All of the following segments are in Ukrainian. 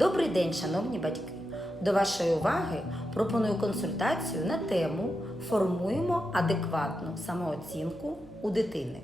Добрий день, шановні батьки! До вашої уваги пропоную консультацію на тему Формуємо адекватну самооцінку у дитини.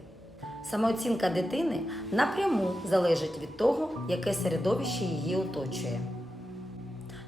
Самооцінка дитини напряму залежить від того, яке середовище її оточує,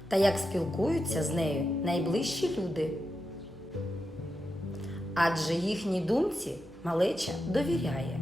та як спілкуються з нею найближчі люди. Адже їхній думці малеча довіряє,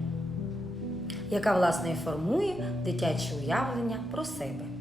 яка власне і формує дитяче уявлення про себе.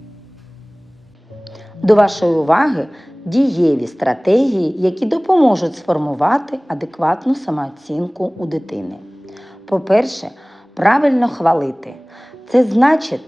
До вашої уваги дієві стратегії, які допоможуть сформувати адекватну самооцінку у дитини. По-перше, правильно хвалити. Це значить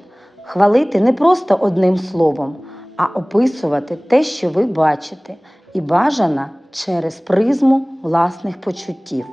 хвалити не просто одним словом, а описувати те, що ви бачите, і бажано через призму власних почуттів.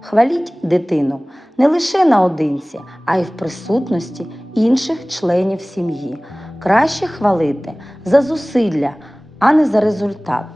Хваліть дитину не лише наодинці, а й в присутності інших членів сім'ї. Краще хвалити за зусилля, а не за результат.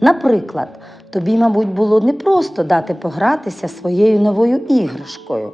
Наприклад, тобі, мабуть, було не просто дати погратися своєю новою іграшкою.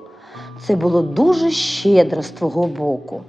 Це було дуже щедро з твого боку.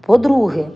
По-друге,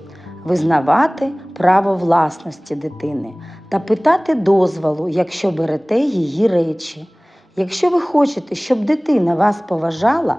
визнавати право власності дитини та питати дозволу, якщо берете її речі. Якщо ви хочете, щоб дитина вас поважала,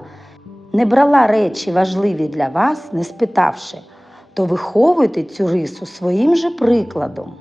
не брала речі важливі для вас, не спитавши, то виховуйте цю рису своїм же прикладом.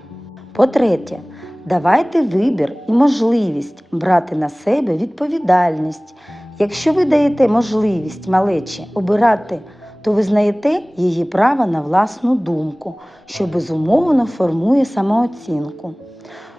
По-третє, давайте вибір і можливість брати на себе відповідальність. Якщо ви даєте можливість малечі обирати, то ви знаєте її право на власну думку, що безумовно формує самооцінку.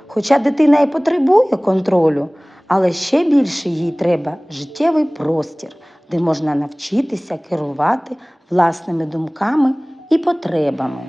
Хоча дитина і потребує контролю, але ще більше їй треба життєвий простір, де можна навчитися керувати власними думками і потребами.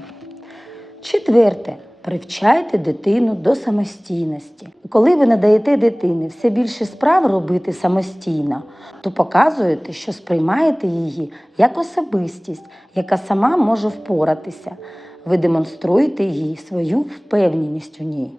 Четверте. Привчайте дитину до самостійності. Коли ви надаєте дитині все більше справ робити самостійно, то показуєте, що сприймаєте її як особистість, яка сама може впоратися. Ви демонструєте їй свою впевненість у ній.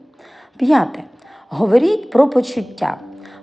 П'яте. Говоріть про почуття.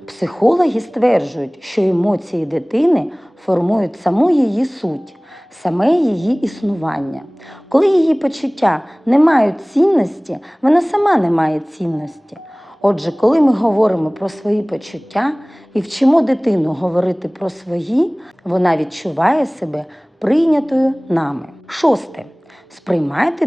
Психологи стверджують, що емоції дитини формують саму її суть, саме її існування. Коли її почуття не мають цінності, вона сама не має цінності. Отже, коли ми говоримо про свої почуття і вчимо дитину говорити про свої, вона відчуває себе прийнятою нами. Шосте. Сприймайте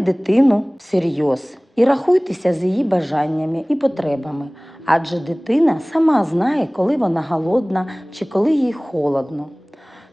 дитину всерйоз і рахуйтеся з її бажаннями і потребами, адже дитина сама знає, коли вона голодна чи коли їй холодно.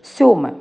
Сьоме.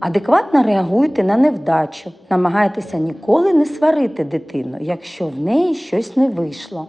Адекватно реагуйте на невдачу, намагайтеся ніколи не сварити дитину, якщо в неї щось не вийшло.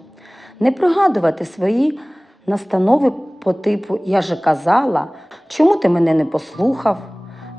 Не пригадувати свої настанови по типу Я же казала, чому ти мене не послухав.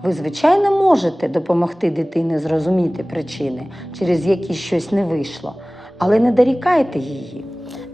Ви, звичайно, можете допомогти дитині зрозуміти причини, через які щось не вийшло, але не дорікайте її.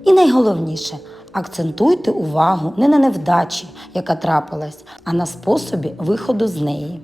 І найголовніше, акцентуйте увагу не на невдачі, яка трапилась, а на способі виходу з неї.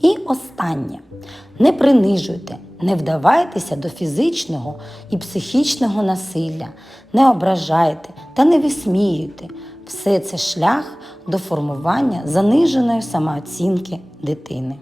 І останнє. Не принижуйте, не вдавайтеся до фізичного і психічного насилля, не ображайте та не висміюйте. Все це шлях до формування заниженої самооцінки дитини.